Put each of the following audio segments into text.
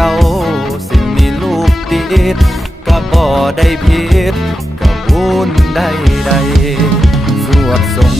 เจ้าสิมีลูกติดก็บ่ได้ผิดก็บุญได้ใดสวดทรง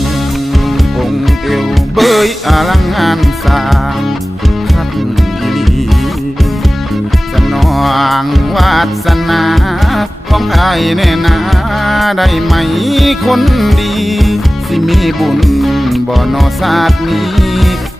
องค์เอวเบยอลังงานสร้างคันอีสนองวาสนาของอายแน่นาได้ไหมคนดี สิมีบุญบ่นอศาสตร์นี้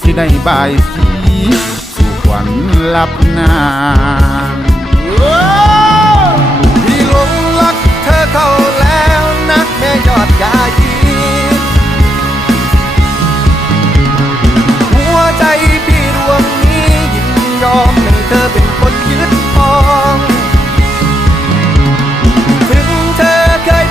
สิได้บายสี วัญลับนาง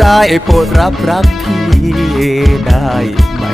ได้โปรดรับรักพี่ได้ไหม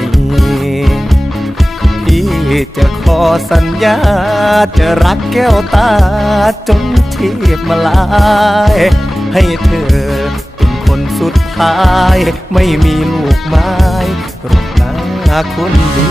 พี่จะขอสัญญา จะรักแก้วตาจนเทียบมาลาย ให้เธอเป็นคนสุดท้าย ไม่มีลูกไม้รบหน้าคนดี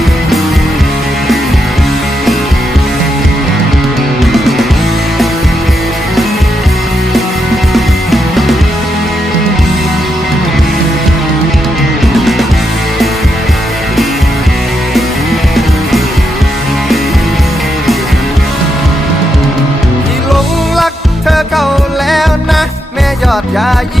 ม่ย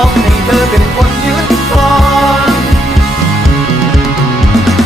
อมให้เธอเป็นคนยึดครอง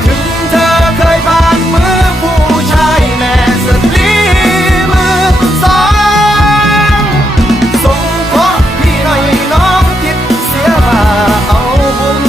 ถึงเธอเคยผ่านมือผู้ชายแม่สตรีมือสองสงเคราะห์พี่หน่อยน้องคิดเสียว่าเอาบุญ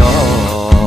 ยอ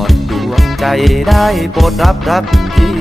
ดดวงใจได้โปรดรับรักพี่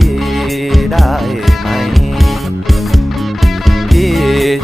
ได้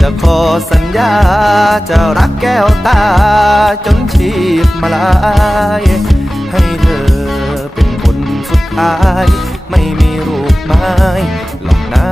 จะขอสัญญา จะรักแก้วตา จนชีพมาลายให้เธอเป็นคนสุดท้าย ไม่มีรูปไม้หลอกหน้า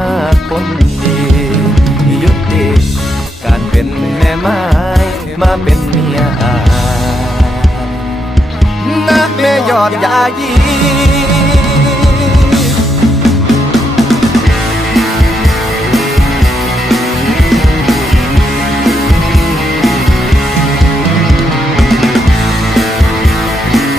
คนดียุติการเป็นแม่ไม้มาเป็นเมียอายนะแม่ยอดยายี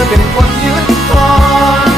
เธอเป็นคนยึดครอน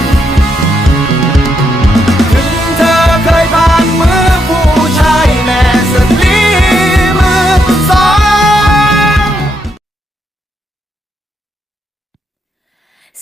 ถึงเธอเคยผ่านมือผู้ชายแม่สตรีมือสอง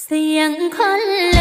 เสียงคนเล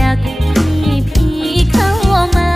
นักที่พีเข้ามา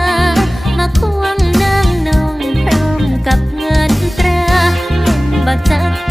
มาควงนางนองพร้อมกับเงินตราบักจัก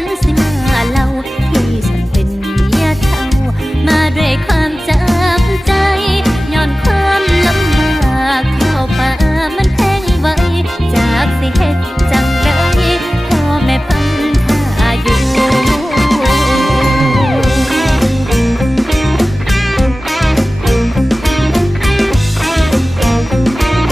canción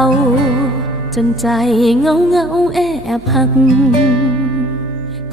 า จนใจเงาเงาแอบหัก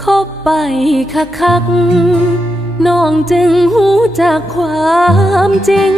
คบไปคักคักน้องจึงหูจากความจริง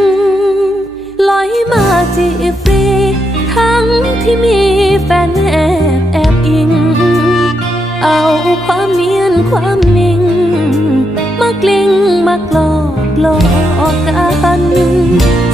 ลอยมาจีฟรี ทั้งที่มีแฟนแอบแอบอิง เอาความเนียนความนิ่ง มากลิ้งมากลอกลอกกัน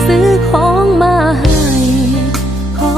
ซื้อของ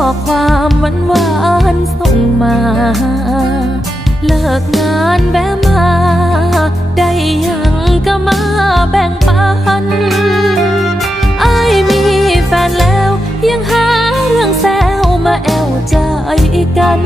ข้อความหวานหวานส่งมา เลิกงานแวะมา ได้ยังก็มาแบ่งปันไอ้มีแฟนแล้ว ยังหาเรื่องแซวมาแอวใจกัน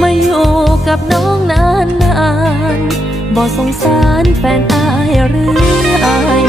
มาอยู่กับน้องนานนานบ่สงสารแฟนอายหรืออาย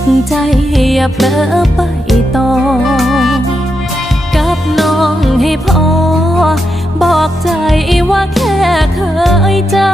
กใจอย่าเผลอไปต่อ กับน้องให้พอ บอกใจว่าแค่เคยเจอ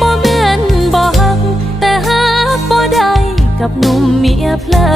บ่แม่นบ่ฮัก แต่ฮักบ่ได้กับหนุ่มเมียเพลอ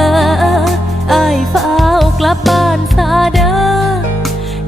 ไอ้ายเฝ้ากลับบ้านซาเด้อ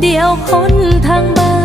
เดี๋ยวคนทางบ้าน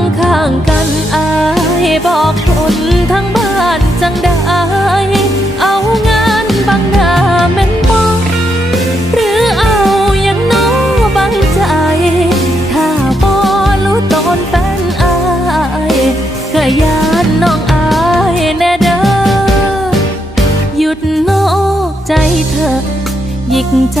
กใจ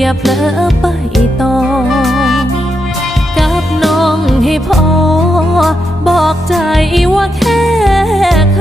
อย่าเผลอไปต่อ กับน้องให้พอ บอกใจว่าแค่เค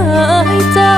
ยเจอ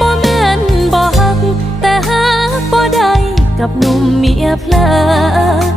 บ่แม่นบ่ฮัก แต่หากบ่ได้กับหนุ่มเมียเพลอ